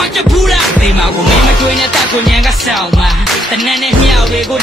တဲ့မြေခွေလို့ကောင်းဖတ်ကြဘူးလားဒီမှာကိုမင်းမတွေးနဲ့တက်ကိုညံကဆောင်မှာတနက်နဲ့မြောက်တွေကို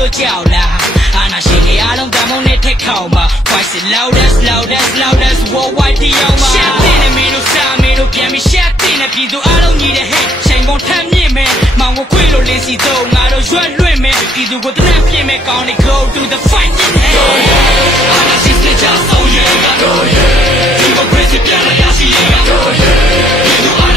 လို့ကြောက်လားအာနာရှင်တွေအားလုံးတမုံနဲ့ထက်ခေါင်မှာ voice is loudest loudest loudest worldwide ဒီအောင်မှာရှက်တဲ့မင်းတို့စာမင်းတို့ပြန်ပြီးရှက်တဲ့ပြည်သူအားလုံးညီတဲ့ hate ချိန်ကုန်ထမ်းမြင့်မယ်မောင်ကိုခွေလို့လေးစီတော့ငါတို့ရွက်လွင့်မယ်ပြည်သူကိုတနက်ပြင့်မယ်ကောင်းနေ go to the fight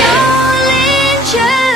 有灵泉。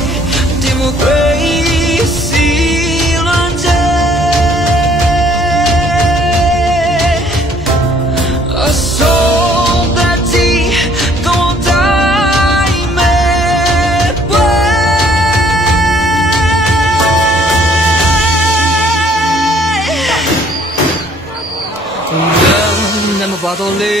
နမပါတော့လေ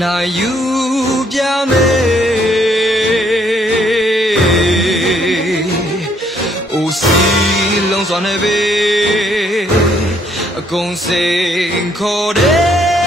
နိုင်ယူပြမယ်အိုစီလုံးစွာနေပဲအကုန်စိန်ခေါ်တယ်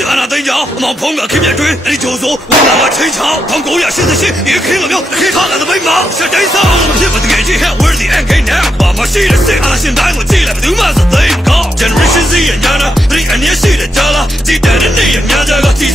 စ်အာဏာသိမ်းကြောင်းအမောင်ဖုံးကခင်ဗျတွင်းအဲ့ဒီဂျိုးစိုးဝလာမချင်းချောင်း1988ရေခင်းလိုမျိုးအခင်းခါလာတဲ့မိမောင်ရှက်တိုင်းဆောင်မဖြစ်မတကယ်ကြီး hell where's the end game now ဘာမှရှိတဲ့စစ်အာဏာရှင်တိုင်းကိုကြည့်လိုက်ဘယ်သူမှစသိမ်းကော generation Z ရဲ့ညာနာဒီအနည်းရှိတဲ့ကြားလားကြည်တန်တဲ့နေ့ရဲ့များကြကကြည်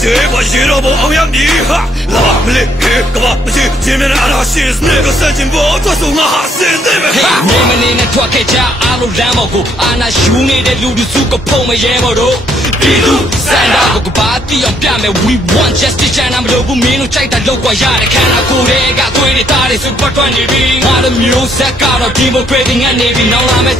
တွေ့အိမ်မတော်ချေဘာရေတော့ဘောအောင်ရမည်ဟာလာမလေးခေကဘာမရှိချင်းမြန်အာဏာရှင်စနေကစချင်ဘောတော့ဆုံးငါဟာစင်တယ်ပဲနေမနေနဲ့ထွက်ခဲ့ကြ အားလုံးလမ်းပေါ်ကိုအာနာယူနေတဲ့လူလူစုကဖုံမရဲမတို့ပြည်သူစန္ဒကိုကဘာတီအောင်ပြမယ် we want justice ချမ်းမလို့ဘူးမင်းတို့ကြိုက်တာလောက်ကွာရတဲ့ခန္ဓာကိုယ်တွေကသွေးတွေတားတွေစပတ်တွန်းနေပြီငါတို့မျိုးဆက်ကတော့ democratic ငတ်နေပြီနောက်လာမယ့်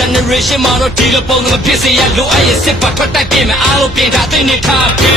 generation မှာတော့ဒီလိုပုံစံမဖြစ်စေရလို့အဲ့ရစစ်ပတ်ထွက်တိုက်ပြင်မယ်အားလုံးပြင်ထားသိနေထားပြီ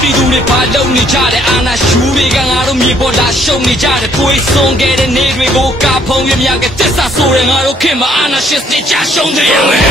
ပြည်သူတွေဘာလုပ်နေကြတယ်အာနာယူတွေကငါတို့မြေပေါ်လာရှုံနေကြတယ်ကိုယ်ဆုံးခဲ့တဲ့နေတွေကိုကဖုံးရမြကတစ္ဆာဆိုရင်ငါတို့ခင်မအာနာရှစ်စစ်ချရှုံးတယ်ရမယ်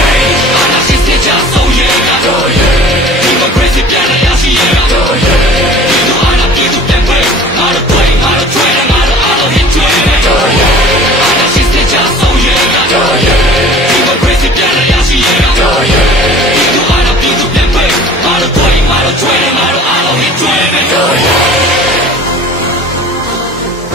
အာနာရှစ်စစ်ချဆုံးရကတော့ yeah democracy ပြန်လာရရှိရတော့ yeah